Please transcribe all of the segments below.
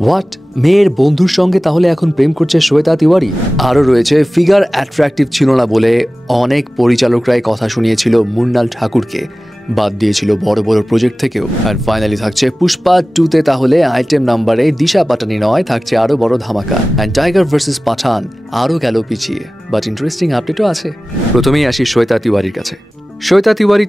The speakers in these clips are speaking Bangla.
হোয়াট মেয়ের বন্ধুর সঙ্গে তাহলে এখন প্রেম করছে শ্বেতা তিওয়ারি? আরও রয়েছে ফিগার অ্যাট্রাকটিভ ছিল না বলে অনেক পরিচালকরাই কথা শুনিয়েছিল মুন্নাল ঠাকুরকে। বাদ দিয়েছিল বড় বড় প্রজেক্ট থেকেও। আর ফাইনালি থাকছে, পুষ্পা টুতে তাহলে আইটেম নাম্বারে দিশা পাটানি নয়, থাকছে আরও বড় ধামাকা। অ্যান্ড টাইগার ভার্সেস পাঠান, আরও গেল পিছিয়ে। বাট ইন্টারেস্টিং আপডেটও আছে। প্রথমেই আসি শ্বেতা তিওয়ারির কাছে। শ্বেতা তিওয়ারির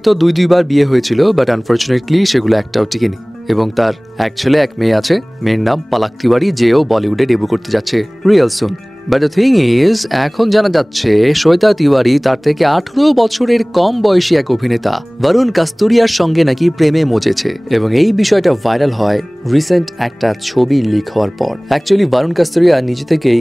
তো দুই দুইবার বিয়ে হয়েছিল বাট আনফর্চুনেটলি সেগুলো একটাও টিকেনি। এবং তার এক ছেলে, এক মেয়ে আছে। মেয়ের নাম পালাক তিওয়ারি যেও বলিউডে ডেবু করতে যাচ্ছে real soon but the thing is এখন জানা যাচ্ছে, শ্বেতা তিওয়ারি তার থেকে আঠারো বছরের কম বয়সী এক অভিনেতা। বরুণ কাস্তুরিয়ার সঙ্গে নাকি প্রেমে মজেছে। এবং এই বিষয়টা ভাইরাল হয় রিসেন্ট একটা ছবি লিক হওয়ার পর। অ্যাকচুয়ালি বরুণ কাস্তুরিয়া নিজে থেকেই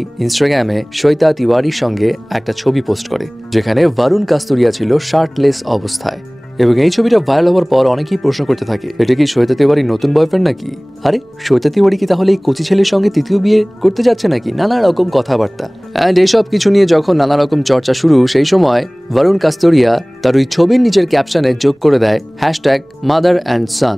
ইনস্টাগ্রামে শ্বেতা তিওয়ারির সঙ্গে একটা ছবি পোস্ট করে, যেখানে বরুণ কাস্তুরিয়া ছিল শার্টলেস অবস্থায়। এবং এই ছবিটা ভাইরাল হওয়ার পর অনেকেই প্রশ্ন করতে থাকে, এটা কি শ্বেতা তিওয়ারির নতুন বয়ফ্রেন্ড নাকি? আরে, শ্বেতা তিওয়ারি কি তাহলে এই কচি ছেলের সঙ্গে তৃতীয় বিয়ে করতে যাচ্ছে নাকি? নানা রকম কথাবার্তা। অ্যান্ড এসব কিছু নিয়ে যখন নানা রকম চর্চা শুরু, সেই সময় বরুণ কাস্তরিয়া তার ওই ছবির নিচের ক্যাপশনে যোগ করে দেয় হ্যাশট্যাগ মাদার অ্যান্ড সান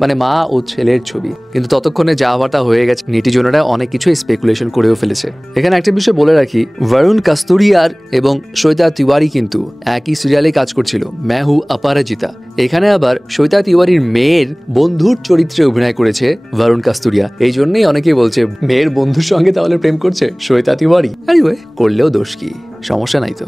মানে মা ও ছেলের ছবি। কিন্তু ততক্ষণে যা হওয়াটা হয়ে গেছে, নেটিজনেরা অনেক কিছু স্পেকুলেশন করেও ফেলেছে। এখানে একটা বিষয় বলে রাখি বরুণ কাস্তুরিয়ার এবং শ্বেতা তিওয়ারি কিন্তু একই সিরিয়ালে কাজ করছিল ম্যাহু অপারাজিতা এখানে আবার শ্বেতা তিওয়ারির মেয়ের বন্ধুর চরিত্রে অভিনয় করেছে বরুণ কাস্তুরিয়া। এই জন্যই অনেকেই বলছে, মেয়ের বন্ধুর সঙ্গে তাহলে প্রেম করছে শ্বেতা তিওয়ারি? আরে করলেও দোষ কি? সমস্যা নাই তো।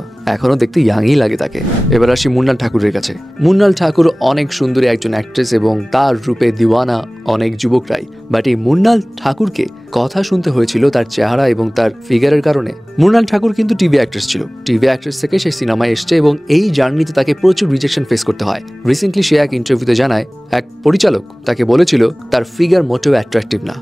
এখনও দেখতে ইয়াংই লাগে তাকে। এবার আসি মুন্নাল ঠাকুরের কাছে। মুন্নাল ঠাকুর অনেক সুন্দরী একজন অ্যাক্ট্রেস এবং তার রূপে দিওয়ানা অনেক যুবকরাই। বাট এই মুন্নাল ঠাকুরকে কথা শুনতে হয়েছিল তার চেহারা এবং তার ফিগারের কারণে। মুন্নাল ঠাকুর কিন্তু টিভি অ্যাক্ট্রেস ছিল। টিভি অ্যাক্ট্রেস থেকে সে সিনেমায় এসছে এবং এই জার্নিতে তাকে প্রচুর রিজেকশন ফেস করতে হয়। রিসেন্টলি সে এক ইন্টারভিউতে জানায়, এক পরিচালক তাকে বলেছিল, তার ফিগার মোটেও অ্যাট্রাকটিভ না।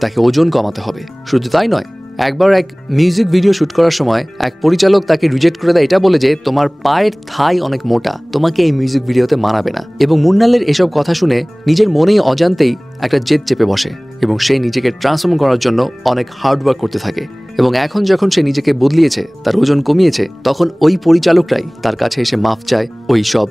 তাকে ওজন কমাতে হবে। শুধু তাই নয় একবার এক মিউজিক ভিডিও শুট করার সময় এক পরিচালক তাকে রিজেক্ট করে দেয়। এটা বলে যে, তোমার পায়ের থাই অনেক মোটা, তোমাকে এই মিউজিক ভিডিওতে মানাবে না। এবং মুন্নালের এসব কথা শুনে নিজের মনেই অজান্তেই একটা জেদ চেপে বসে এবং সে নিজেকে ট্রান্সফর্ম করার জন্য অনেক হার্ডওয়ার্ক করতে থাকে। এবং এখন যখন সে নিজেকে বদলিয়েছে, তার ওজন কমিয়েছে, তখন ওই পরিচালকরাই তার কাছে এসে মাফ চায় ওই সব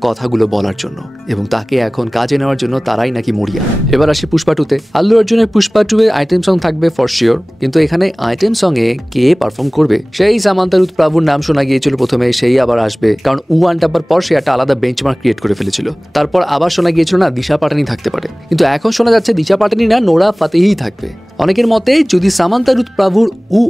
কথাগুলো বলার জন্য এবং তাকে এখন কাজে নেওয়ার জন্য তারাই নাকি মরিয়া। এবার আসি পুষ্পা টুতে আল্লু অর্জুনের পুষ্পা টু এ আইটেম সং থাকবে ফর শিওর কিন্তু এখানে আইটেম সঙ্গে কে পারফর্ম করবে? সেই সামান্তা রুত প্রাভুর নাম শোনা গিয়েছিল প্রথমে, সেই আবার আসবে। কারণ ওয়ান টাপার পর সে একটা আলাদা বেঞ্চমার্ক ক্রিয়েট করে ফেলেছিল। তারপর আবার শোনা গিয়েছিল না, দিশা পাটানি থাকতে পারে। কিন্তু এখন শোনা যাচ্ছে দিশা পাটানি না, নোরা ফাতেহি থাকবে। অনেকের মতে যদি সামান্তা রুত প্রাভুর উ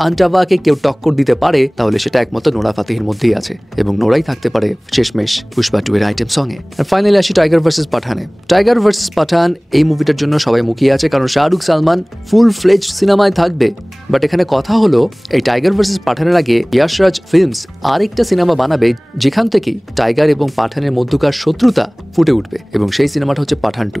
আন্টাভাকে কেউ টক্কর দিতে পারে, তাহলে সেটা একমাত্র নোরা ফাতেহির মধ্যেই আছে এবং নোরাই থাকতে পারে শেষমেশ পুষ্পা টু এর আইটেম সঙ্গে। আর ফাইনালি আসি টাইগার ভার্সেস পাঠানে। টাইগার ভার্সেস পাঠান এই মুভিটার জন্য সবাই মুখিয়ে আছে, কারণ শাহরুখ সালমান ফুল ফ্লেজ সিনেমায় থাকবে। বাট এখানে কথা হলো, এই টাইগার ভার্সেস পাঠানের আগে ইয়াশরাজ ফিল্মস আরেকটা সিনেমা বানাবে যেখান থেকেই টাইগার এবং পাঠানের মধ্যকার শত্রুতা ফুটে উঠবে। এবং সেই সিনেমাটা হচ্ছে Pathaan two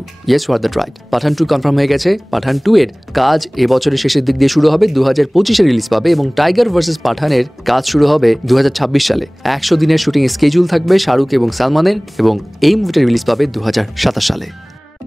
yes War the right Pathaan two confirm হয়ে গেছে। পাঠান টু এর কাজ এবছরের শেষের দিক দিয়ে শুরু হবে দু হাজার পঁচিশে রিলিজ পাবে এবং টাইগার ভার্সেস পাঠানের কাজ শুরু হবে দু হাজার ছাব্বিশ সালে। একশো দিনের শুটিং স্কেজুল থাকবে শাহরুখ এবং সালমানের এবং এই মুভিটা রিলিজ পাবে দু হাজার সাতাশ সালে।